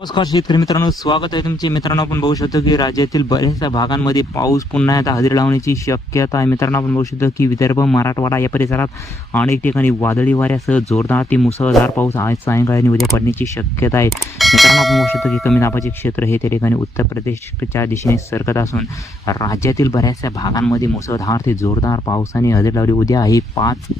नमस्कार शेतकरी मित्रांनो स्वागत आहे तुमचे. मित्रांनो आपण बघू शकतो की राज्यातील बऱ्याचशा भागांमध्ये पाऊस पुन्हा आता हजेरी लावण्याची शक्यता आहे. मित्रांनो आपण बघू शकतो की विदर्भ मराठवाडा या परिसरात अनेक ठिकाणी वादळी वाऱ्यासह जोरदार ते मुसळधार पाऊस आज सायंकाळी आणि उद्या पडण्याची शक्यता आहे. मित्रांनो आपण बघू शकतो की कमी दाबाचे क्षेत्र हे त्या ठिकाणी उत्तर प्रदेशच्या दिशेने सरकत असून राज्यातील बऱ्याचशा भागांमध्ये मुसळधार ते जोरदार पावसाने हजेरी लावली. उद्या आहे पाच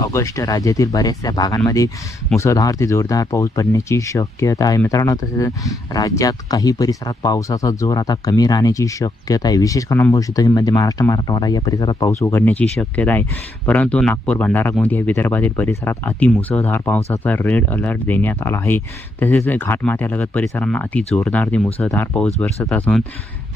ऑगस्ट. राज्यातील बऱ्याचशा भागांमध्ये मुसळधार ते जोरदार पाऊस पडण्याची शक्यता आहे. मित्रांनो तसेच राज्यात काही परिसरात पावसाचा जोर आता कमी राहण्याची शक्यता आहे. विशेष करून बघू मध्य महाराष्ट्र मराठवाडा या परिसरात पाऊस उघडण्याची शक्यता आहे. परंतु नागपूर भंडारा गोंदिया विदर्भातील परिसरात अति मुसळधार पावसाचा रेड अलर्ट देण्यात आला आहे. तसेच घाटमाथ्यालगत परिसरांना अति जोरदार ते मुसळधार पाऊस बरसत असून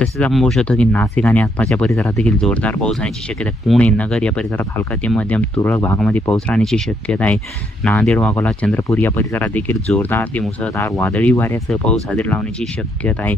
तसेच आपण बघू शकतो की नाशिक आणि आसपासच्या परिसरात देखील जोरदार पाऊस राहण्याची शक्यता पुणे नगर या परिसरात हलका ते मध्यम तुरळक भागामध्ये पाऊस राहण्याची शक्यता आहे. नांदेड वाघोला चंद्रपूर या परिसरात देखील जोरदार ते मुसळधार वादळी वाऱ्यासह पाऊस हजेरी लावण्याची शक्यता आहे.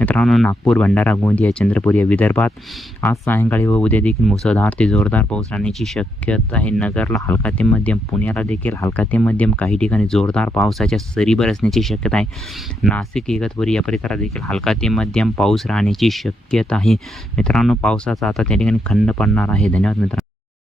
मित्रांनो नागपूर भंडारा गोंदिया चंद्रपूर या विदर्भात आज सायंकाळी व उद्या देखील मुसळधार ते जोरदार पाऊस राहण्याची शक्यता आहे. नगरला हलका ते मध्यम पुण्याला देखील हलका ते मध्यम काही ठिकाणी जोरदार पावसाच्या सरी बरसण्याची शक्यता आहे. नाशिक इगतपुरी या परिसरात देखील हलका ते मध्यम पाऊस राहण्याची शक्यता आहे. मित्रांनो पावसाचा आता त्या ठिकाणी खंड पडणार आहे. धन्यवाद मित्रांनो.